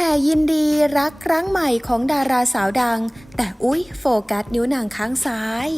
แห่ยินดีรักครั้งใหม่ของดาราสาวดัง แต่อุ๊ย โฟกัสนิ้วนางข้างซ้าย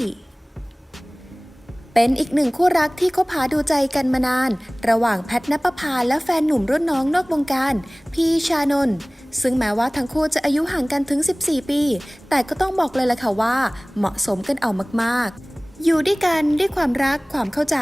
เป็นอีกหนึ่งคู่รักที่คบหาดูใจกันมานาน ระหว่างแพทณปภาและแฟนหนุ่มรุ่นน้องนอกวงการ พี่ชานนท์ซึ่งแม้ว่าทั้งคู่จะอายุห่างกันถึง 14 ปี แต่ก็ต้องบอกเลยล่ะค่ะว่า เหมาะสมกันเอามาก ๆ อยู่ด้วยกันด้วยความรักความเข้าใจ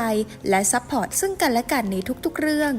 และซัพพอร์ตซึ่งกันและกันในทุกๆเรื่อง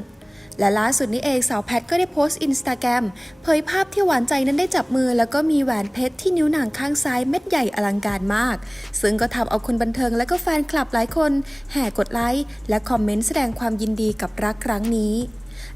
และล่าสุดนี้เองสาวแพทก็ได้โพสต์อินสตาแกรมเผยภาพที่หวานใจนั้นได้จับมือ แล้วก็มีแหวนเพชรที่นิ้วนางข้างซ้ายเม็ดใหญ่อลังการมาก ซึ่งก็ทำเอาคนบันเทิงและก็แฟนคลับหลายคน แห่กดไลค์และคอมเมนต์แสดงความยินดีกับรักครั้งนี้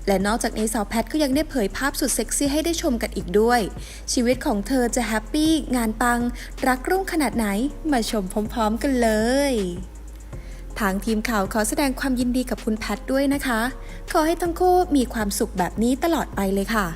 และนอกจากนี้สาวแพทก็ยังได้เผยภาพสุดเซ็กซี่ให้ได้ชมกันอีกด้วย ชีวิตของเธอจะแฮปปี้ งานปัง รักรุ่งขนาดไหน มาชมพร้อมๆกันเลย ทางทีมข่าวขอแสดงความยินดีกับคุณแพทด้วยนะคะ ขอให้ทั้งคู่มีความสุขแบบนี้ตลอดไปเลยค่ะ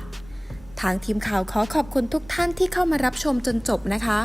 ทางทีมข่าวขอขอบคุณทุกท่านที่เข้ามารับชมจนจบนะคะ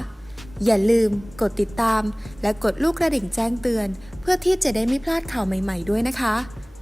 อย่าลืมกดติดตาม และกดลูกกระดิ่งแจ้งเตือน เพื่อที่จะได้ไม่พลาดข่าวใหม่ ๆ ด้วยนะคะ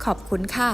ขอบคุณค่ะ